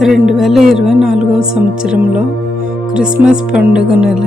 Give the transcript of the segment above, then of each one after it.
రెండు వేల ఇరవై నాలుగవ సంవత్సరంలో క్రిస్మస్ పండుగ నెల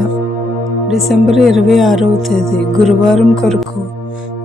డిసెంబర్ ఇరవై ఆరవ తేదీ గురువారం కొరకు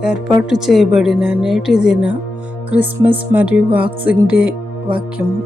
ఏర్పాటు చేయబడిన నేటి దిన క్రిస్మస్ మరియు బాక్సింగ్ డే వాక్యము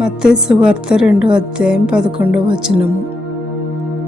మత్తే సువార్త రెండో అధ్యాయం పదకొండవ వచనము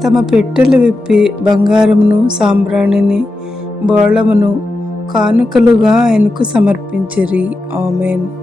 తమ పెట్టెలు విప్పి బంగారమును సాంబ్రాణిని బోళమును కానుకలుగా ఆయనకు సమర్పించిరి. ఆమెన్.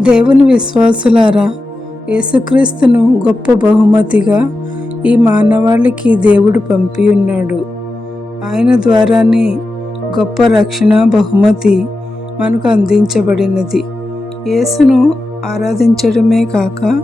దేవుని విశ్వాసులారా యేసుక్రీస్తును గొప్ప బహుమతిగా ఈ మానవాళికి దేవుడు పంపి ఉన్నాడు. ఆయన ద్వారానే గొప్ప రక్షణ బహుమతి మనకు అందించబడినది. యేసును ఆరాధించడమే కాక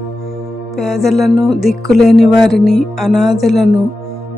పేదలను దిక్కులేని వారిని అనాథలను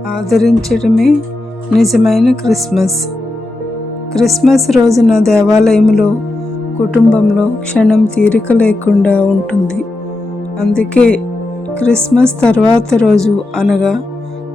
ఆదరించడమే నిజమైన క్రిస్మస్. క్రిస్మస్ రోజున దేవాలయంలో కుటుంబంలో క్షణం తీరిక లేకుండా ఉంటుంది. అందుకే క్రిస్మస్ తర్వాత రోజు అనగా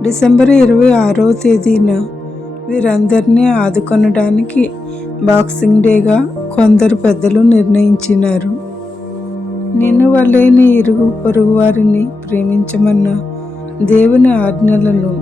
డిసెంబర్ ఇరవై ఆరవ తేదీన వీరందరినీ ఆదుకొనడానికి బాక్సింగ్ డేగా కొందరు పెద్దలు నిర్ణయించినారు. నిన్ను వల్లేని ఇరుగు పొరుగు వారిని ప్రేమించమన్న దేవుని ఆజ్ఞలను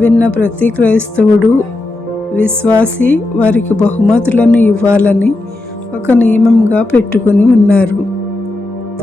విన్న ప్రతి క్రైస్తవుడు విశ్వాసి వారికి బహుమతులను ఇవ్వాలని ఒక నియమంగా పెట్టుకుని ఉన్నారు.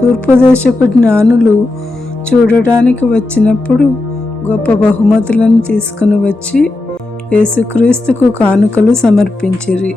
తూర్పుదేశపు జ్ఞానులు చూడటానికి వచ్చినప్పుడు గొప్ప బహుమతులను తీసుకుని వచ్చి యేసుక్రీస్తుకు కానుకలు సమర్పించిరి.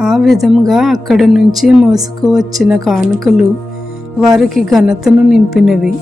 ఆ విధంగా అక్కడ నుంచి మోసుకు వచ్చిన కానుకలు వారికి ఘనతను నింపినవి.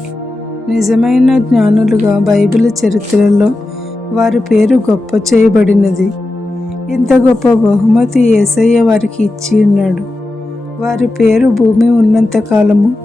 నిజమైన జ్ఞానులుగా బైబిల్ చరిత్రలో వారి పేరు గొప్ప చేయబడినది. ఇంత గొప్ప బహుమతి ఏసయ్య వారికి ఇచ్చి ఉన్నాడు. వారి పేరు భూమి ఉన్నంత కాలము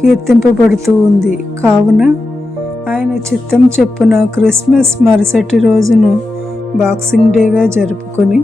కీర్తింపబడుతూ ఉంది. కావున ఆయన చిత్తం చెప్పున క్రిస్మస్ మరుసటి రోజును బాక్సింగ్ డేగా జరుపుకొని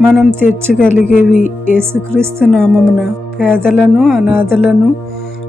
మనం తీర్చగలిగేవి యేసుక్రీస్తు నామమున పేదలను అనాథలను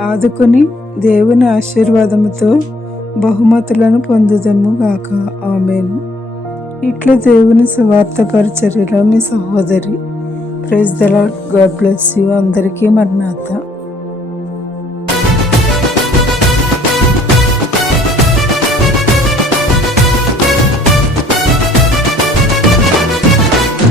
ఆదుకొని దేవుని ఆశీర్వాదముతో బహుమతులను పొందుదము గాక. ఆమెను. ఇట్లా దేవుని సువార్త పరిచర్యలో మీ సహోదరి. Praise the Lord God bless you అందరికీ మర్నాథ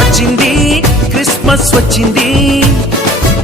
వచ్చింది క్రిస్మస్ వచ్చింది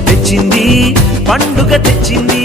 తెచ్చింది పండుగ తెచ్చింది.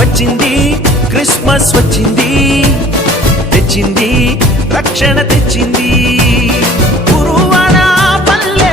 వచ్చింది క్రిస్మస్ వచ్చింది తెచ్చింది రక్షణ తెచ్చింది. గురువాడ పల్లె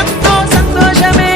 ఎంతో సంతోషమే.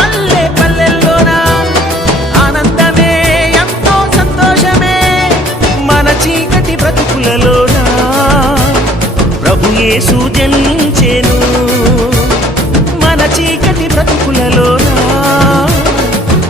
పల్లె ఆనందమే ఎంతో సంతోషమే. మన చీకటి బ్రతుకులలోన ప్రభు యేసు జన్మించెను మన చీకటి బ్రతుకులలోన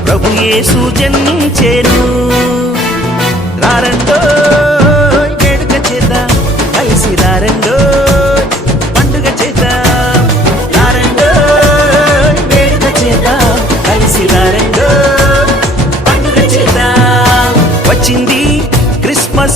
ప్రభు యేసు జన్మించెను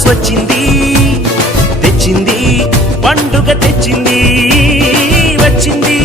వచ్చింది తెచ్చింది పండుగ తెచ్చింది వచ్చింది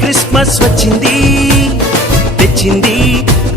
క్రిస్మస్ వచ్చింది తెచ్చింది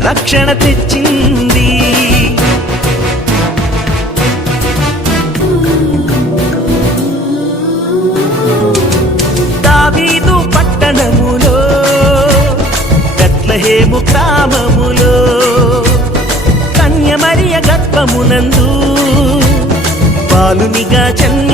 రక్షణ తెచ్చింది. దావీదు పట్టణములో గట్లహేము గ్రామములో బాలునిగా జన్మించేను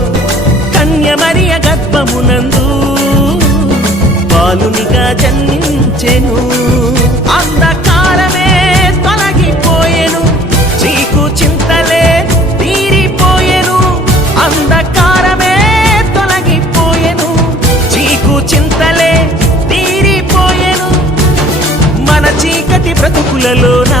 బ్రతుకులలోనా?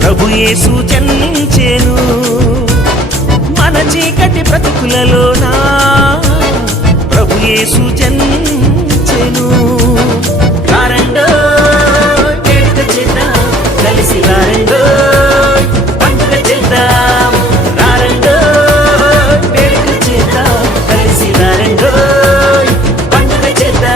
ప్రభు యేసు మన చీకటి బ్రతుకులలోనా? ప్రభుయే యేసు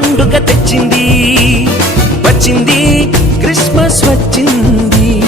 పండుగ తెచ్చింది. వచ్చింది క్రిస్మస్ వచ్చింది.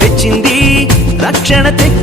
తెచ్చింది రక్షణ తెచ్చింది.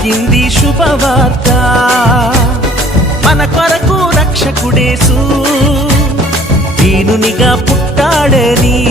దొరికింది శుభవార్త. మన కొరకు రక్షకుడేసు. దీనునిగా పుట్టాడని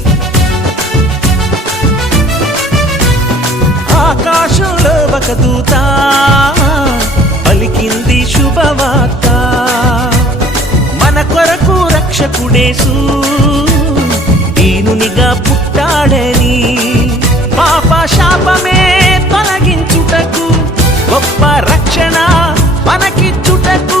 మనకిచ్చుటకు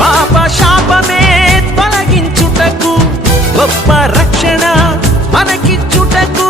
పాప శాపమే తొలగించుటకు గొప్ప రక్షణ మనకిచ్చుటకు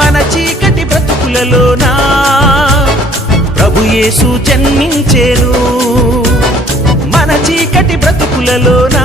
మన చీకటి బ్రతుకులలోనా? ప్రభు యేసు జన్మించేను మన చీకటి బ్రతుకులలోనా?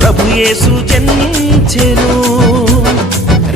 ప్రభు యేసు జన్మించెను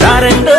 రారండో